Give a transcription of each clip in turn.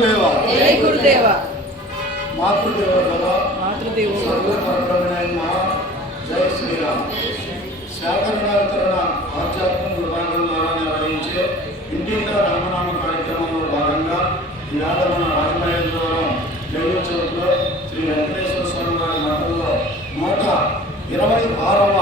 గురుదేవ. జై గురుదేవ. మాతృదేవ కదా. మాతృదేవో. సర్వపరబ్రహ్మణ్య జై శ్రీరామ్. శాకరణ ఆధ్యాత్మిక విభాగం ద్వారా నిర్వహించే ఇంటింటా రామనామ కార్యక్రమంలో భాగంగా ఇవాళ మన రాజమహేంద్రవరం నెల్లూరు చౌక్లో శ్రీ వెంకటేశ్వర స్వామి వారి మఠంలో నూట ఇరవై ఆరవ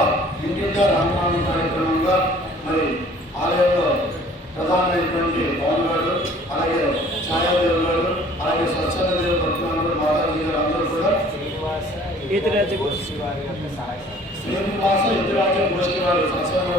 ఇంటింటా రామనామ కార్యక్రమంగా మరి ఆలయంలో ప్రధానమైనటువంటి పవన్ గారు అలాగే ఛాయాదేవి గారు అలాగే స్వచ్ఛంద దేవి భక్తులందరూ మాతాజీ గారు అందరూ కూడా ఏతిరాజ శ్రీనివాస ఇంద్రాజ గోష్ఠి వారు సత్సంగ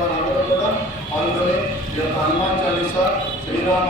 కూడా పాల్గొని యొక్క హనుమాన్ చాలీసా శ్రీరామ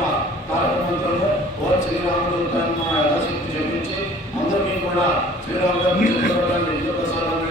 తారక మంత్రము ఓ శ్రీరాముడు తన యథాశక్తి జపించి అందరికీ కూడా శ్రీరామ చిత్రపటాన్ని విద్య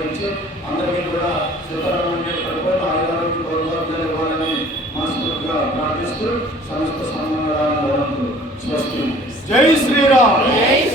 ఇచ్చి అందరికీ కూడా సీతారాముడిని పడిపోయిన ఆయుధానికి గౌరవాలు ఇవ్వాలని మనస్ఫూర్తిగా ప్రార్థిస్తూ సమస్త సన్మానాలు స్వస్తి జై శ్రీరామ్.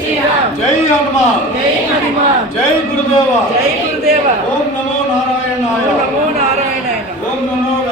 జై హనుమాన్. జై హనుమాన్. జై గురుదేవ. జై గురుదేవ. ఓం నమో నారాయణాయ. ఓం నమో నారాయణాయ. ఓం నమో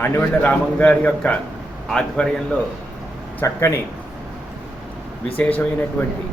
అండివెళ్ళ రామం గారి యొక్క ఆధ్వర్యంలో చక్కని విశేషమైనటువంటి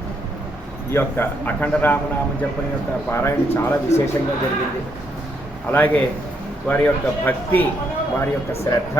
ఈ యొక్క అఖండ రామనామ జపం యొక్క పారాయణ చాలా విశేషంగా జరిగింది. అలాగే వారి యొక్క భక్తి వారి యొక్క శ్రద్ధ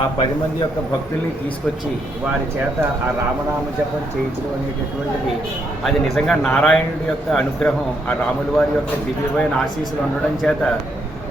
ఆ పది మంది యొక్క భక్తుల్ని తీసుకొచ్చి వారి చేత ఆ రామనామ జపం చేయించడం అనేటటువంటిది అది నిజంగా నారాయణుడి యొక్క అనుగ్రహం ఆ రాముల వారి యొక్క దివ్యమైన ఆశీస్సులు ఉండడం చేత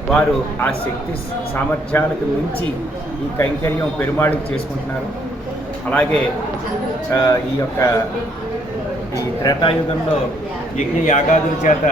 వారు ఆ శక్తి సామర్థ్యాలకు మించి ఈ కైంకర్యం పెరుమాళికి చేసుకుంటున్నారు. అలాగే ఈ యొక్క ఈ త్రేతాయుగంలో యజ్ఞ యాగాదుల చేత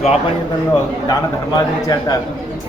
ద్వాపరయుగంలో దాన ధర్మాదుల చేత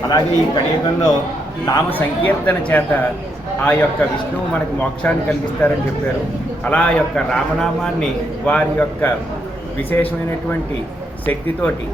అలాగే ఈ కలియుగంలో నామ సంకీర్తన చేత ఆ యొక్క విష్ణువు మనకి మోక్షాన్ని కలిగిస్తారని చెప్పారు. అలా ఆ యొక్క రామనామాన్ని వారి యొక్క విశేషమైనటువంటి శక్తితోటి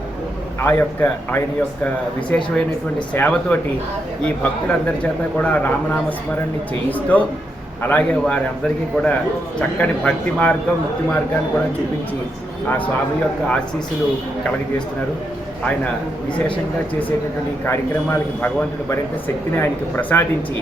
ఆ యొక్క ఆయన యొక్క విశేషమైనటువంటి సేవతోటి ఈ భక్తులందరి చేత కూడా రామనామస్మరణని చేయిస్తూ అలాగే వారందరికీ కూడా చక్కని భక్తి మార్గం ముక్తి మార్గాన్ని కూడా చూపించి ఆ స్వామి యొక్క ఆశీస్సులు కలగజేస్తున్నారు. ఆయన విశేషంగా చేసేటటువంటి కార్యక్రమాలకి భగవంతుడు మరింత శక్తిని ఆయనకి ప్రసాదించి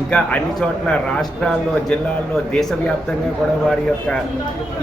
ఇంకా అన్ని చోట్ల రాష్ట్రాల్లో జిల్లాల్లో దేశవ్యాప్తంగా కూడా వారి యొక్క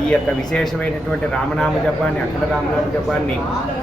ఈ యొక్క విశేషమైనటువంటి రామనామ జపాన్ని అఖండ రామనామ జపాన్ని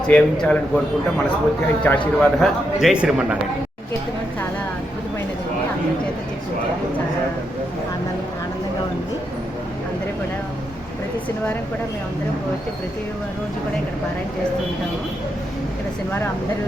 సేవించాలని కోరుకుంటూ మనస్ఫూర్తిగా ఇచ్చి ఆశీర్వాద జై శ్రీమన్నారాయణ. చాలా అద్భుతమైనది చాలా ఆనందంగా ఉంది. అందరూ కూడా ప్రతి శనివారం కూడా మేము అందరం పోతే ప్రతి రోజు కూడా ఇక్కడ పారాయణ చేస్తూ ఉంటాము. వారు అందరూ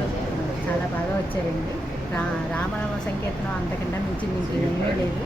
చాలా బాగా వచ్చారండి. రా రామనామ సంకీర్తనం అంతకన్నా మించింది ఇంకేమీ లేదు.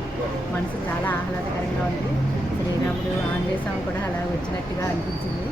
మనసు చాలా ఆహ్లాదకరంగా ఉంది. శ్రీరాముడు ఆంజనేయ స్వామి కూడా అలా వచ్చినట్టుగా అనిపించింది.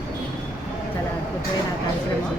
చాలా అద్భుతమైన కార్యక్రమం.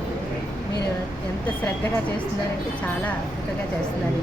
మీరు ఎంత శ్రద్ధగా చేస్తున్నారంటే చాలా అద్భుతంగా చేస్తున్నారు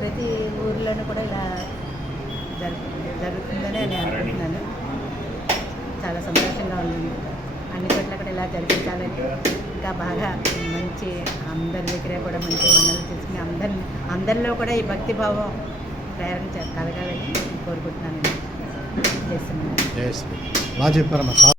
ప్రతి ఊర్లోనూ కూడా ఇలా జరుగు జరుగుతుందని నేను అనుకుంటున్నాను. చాలా సంతోషంగా ఉంది. అన్ని చోట్ల కూడా ఇలా జరిపించాలంటే ఇంకా బాగా వచ్చి అందరి దగ్గర కూడా మంచి మనల్ని తీసుకుని అందరి అందరిలో కూడా ఈ భక్తి భావం ప్రేరణ కలగాలని కోరుకుంటున్నాను. చేస్తున్నాను బాగా చెప్పారమ్మా